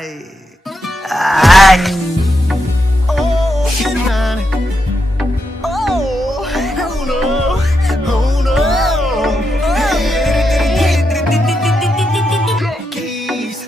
Ay. Ay. Oh. Oh, no. Oh no. Please,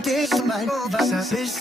take my life, This.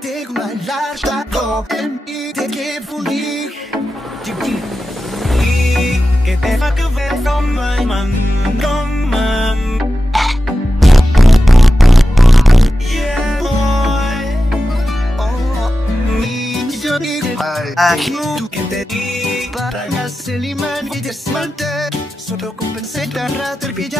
Take my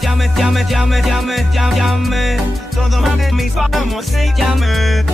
Llame, llame, llame, llame, llame, Todo mame mis vamos, llame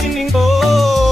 Sin ningún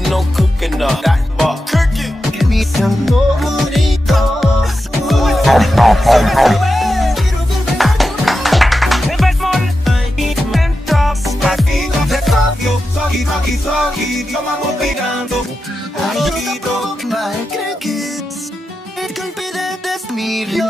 top. Smoking, no cooking up. That bar, cooking. Give me some burritos. Tomamos pegando My crickets El golpe de desmiro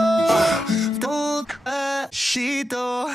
Tu cachito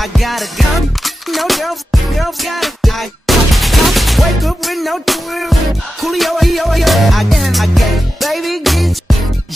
I got a gun, no girls, girls got it. I, I wake up with no Coolio, yo, yo. I I can, baby, get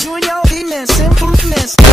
you and your demons, improvements.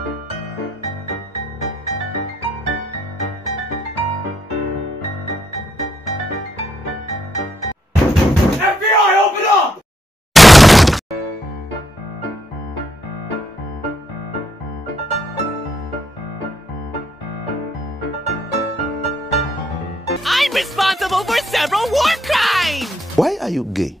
I'm responsible for several war crimes! Why are you gay?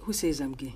Who says I'm gay?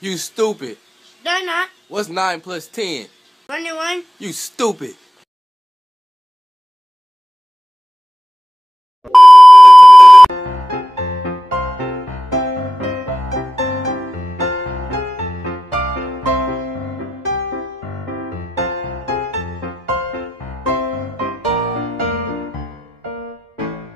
You stupid. They're not. What's 9 plus 10? 21. You stupid.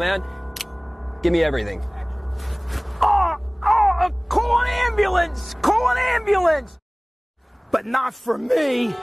Man. Give me everything. Oh, oh, call an ambulance! Call an ambulance! But not for me.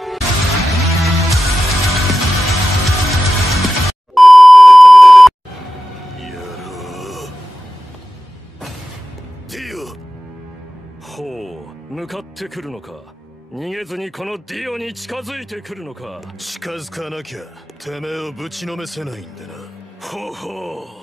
ほう向かってくるのか逃げずにこのディオに近づいてくるのか近づかなきゃてめえをぶちのめせないんでな Ho ho!